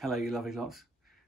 Hello, you lovely lots.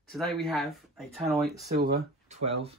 Today we have a Tannoy Silver 12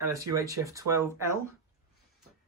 LSUHF 12L.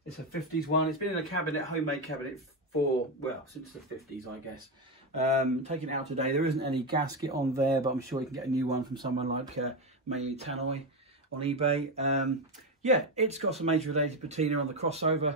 It's a 50s one. It's been in a cabinet, homemade cabinet for, well, since the 50s, I guess. Um, taking it out today. There isn't any gasket on there, but I'm sure you can get a new one from someone like uh, mainly Tannoy on eBay. Um, yeah, it's got some major related patina on the crossover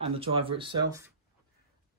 and the driver itself.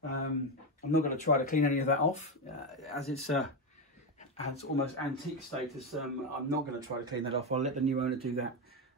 Um, I'm not going to try to clean any of that off uh, as it's uh, has almost antique status. Um, I'm not going to try to clean that off. I'll let the new owner do that.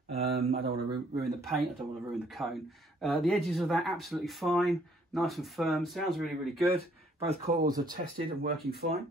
Um, I don't want to ru ruin the paint. I don't want to ruin the cone. Uh, the edges of that absolutely fine, nice and firm. Sounds really, really good. Both coils are tested and working fine.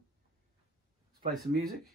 Let's play some music.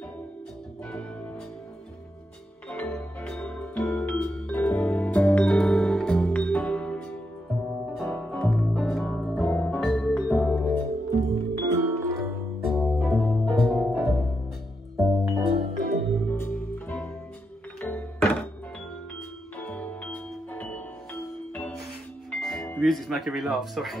The music's making me laugh, sorry.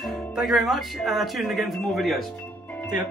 Thank you very much. Uh, tune in again for more videos. See ya.